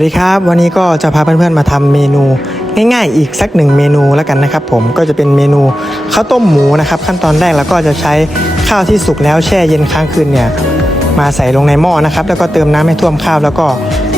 วัสดีครับ วันนี้ก็จะพาเพื่อนๆมาทำเมนูง่ายๆ อีกสักหนึ่งเมนูแล้วกันนะครับ ผมก็จะเป็นเมนูข้าวต้มหมูนะครับ ขั้นตอนแรกเราก็จะใช้ข้าวที่สุกแล้วแช่เย็นค้างคืนเนี่ยมาใส่ลงในหม้อนะครับ แล้วก็เติมน้ำให้ท่วมข้าว แล้วก็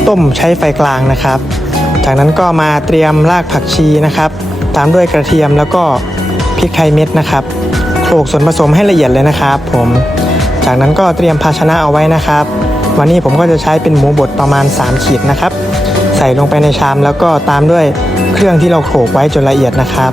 ต้มใช้ไฟกลางนะครับ จากนั้นก็มาเตรียมรากผักชีนะครับ ตามด้วยกระเทียมแล้วก็พริกไทยเม็ดนะครับโขลกส่วนผสมให้ละเอียดเลยนะครับ ผม จากนั้นก็เตรียมภาชนะเอาไว้นะครับ วันนี้ผมก็จะใช้เป็นหมูบดประมาณ 3 ขีดนะครับ ใส่ลงไปในชามแล้วก็ตามด้วยเครื่องที่เราโขลกไว้จนละเอียดนะครับ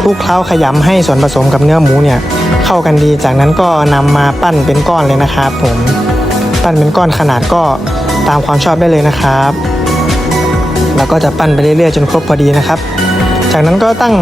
คลุกเคล้าขยำให้ส่วนผสมกับเนื้อหมูเนี่ยเข้ากันดีจากนั้นก็นำมาปั้นเป็นก้อนเลยนะครับผมปั้นเป็นก้อนขนาดก็ตามความชอบได้เลยนะครับ แล้วก็จะปั้นไปเรื่อยๆจนครบพอดีนะครับ จากนั้นก็ตั้ง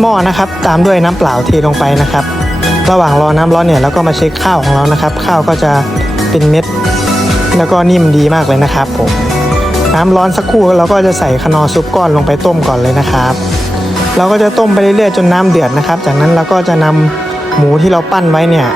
หม้อนะครับ ตามด้วยน้ำเปล่าเทลงไปนะครับ ระหว่างรอน้ำร้อนเนี่ยแล้วก็มาเช็คข้าวของเรานะครับ ข้าวก็จะ เป็นเม็ด แล้วก็นิ่มดีมากเลยนะครับผมน้ำร้อนสักครู่เราก็จะใส่คนอซุปก้อนลงไปต้มก่อนเลยนะครับ เราก็จะต้มไปเรื่อยๆจนน้ำเดือดนะครับ จากนั้นเราก็จะนำหมูที่เราปั้นไว้เนี่ย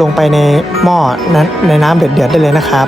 ลงไปในหม้อนั้นในน้ำเดือดๆได้เลยนะครับ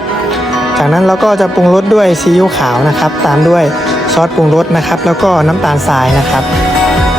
จากนั้นเราก็จะปรุงรสด้วยซีอิ๊วขาวนะครับ ตามด้วยซอสปรุงรสนะครับ แล้วก็น้ำตาลทรายนะครับ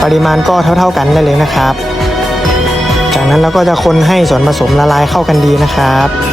ปริมาณก็เท่า ๆกันได้เลยนะครับ จากนั้นเราก็จะคนให้ส่วนผสมละลายเข้ากันดีนะครับ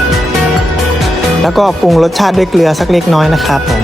แล้วก็ปรุงรสชาติด้วยเกลือสักเล็กน้อยนะครับผม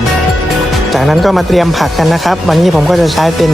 จากนั้นก็มาเตรียมผักกันนะครับ วันนี้ผมก็จะใช้เป็น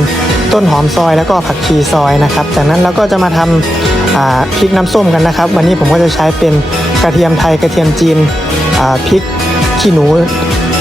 ต้นหอมซอยแล้วก็ผักชีซอยนะครับ จากนั้นเราก็จะมาทำอ่าพริกน้ำส้มกันนะครับ วันนี้ผมก็จะใช้เป็นกระเทียมไทยกระเทียมจีนพริกขี้หนู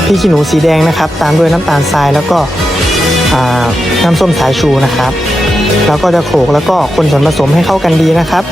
พริกขี้หนูสีแดงนะครับ ตามด้วยน้ำตาลทรายแล้วก็น้ำส้มสายชูนะครับเราก็จะโขลกแล้วก็คนส่วนผสมให้เข้ากันดีนะครับ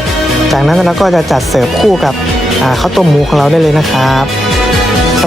จากนั้นเราก็จะจัดเสิร์ฟคู่กับข้าวต้มหมูของเราได้เลยนะครับ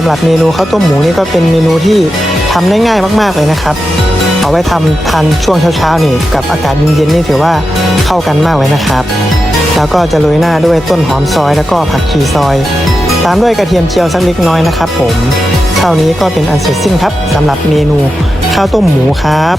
สำหรับเมนูข้าวต้มหมูนี่ก็เป็นเมนูที่ทำได้ง่ายมากๆเลยนะครับ เอาไว้ทำทานช่วงเช้าๆนี่กับอากาศเย็นๆนี่ถือว่าเข้ากันมากเลยนะครับ แล้วก็จะโรยหน้าด้วยต้นหอมซอย แล้วก็ผักชีซอย ตามด้วยกระเทียมเจียวสักเล็กน้อยนะครับ ผมเท่านี้ก็เป็นอันเสร็จสิ้นครับสำหรับเมนูข้าวต้มหมูครับ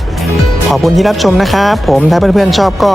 ขอบคุณที่รับชมนะครับ ผมถ้าเพื่อนๆชอบก็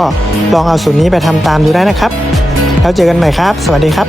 ลองเอาสูตรนี้ไปทำตามดูได้นะครับ แล้วเจอกันใหม่ครับ สวัสดีครับ